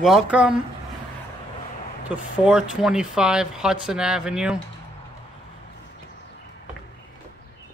Welcome to 425 Hudson Avenue,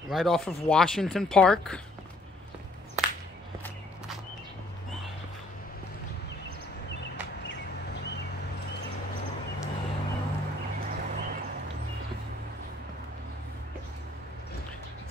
right off of Washington Park.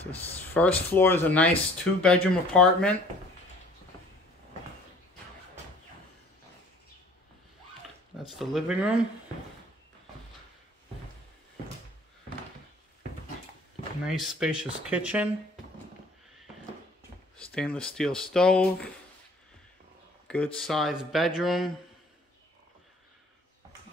This first floor is a nice two bedroom apartment. That's the living room. Nice spacious kitchen. Stainless steel stove. Good sized bedroom.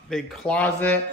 Big closet.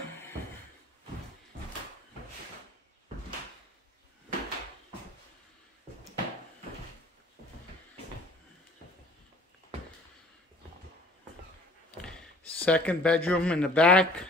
Second bedroom in the back.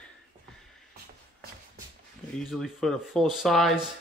Easily fit a full size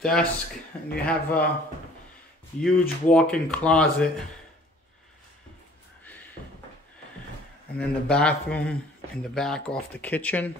desk and you have a huge walk-in closet. And then the bathroom in the back off the kitchen.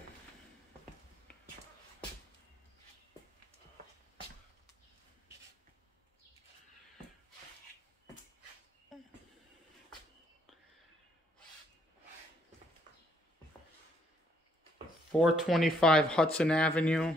425 Hudson Avenue,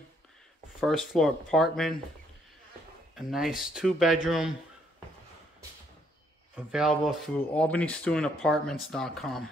first floor apartment, a nice two bedroom, available through AlbanyStewardApartments.com.